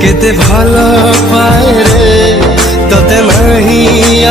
কেতে ভালো পায় রে, তোতে নাহি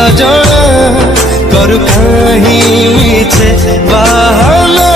অজনা করু কাহি ইচ্ছে বাহানা,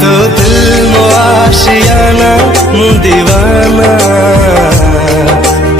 তো দিল মো আশিয়ানা মু দিওয়ানা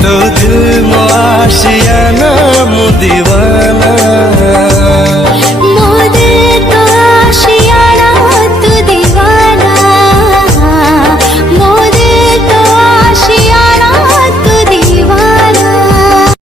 তো দিল মো আশিয়ানা মু দিওয়ানা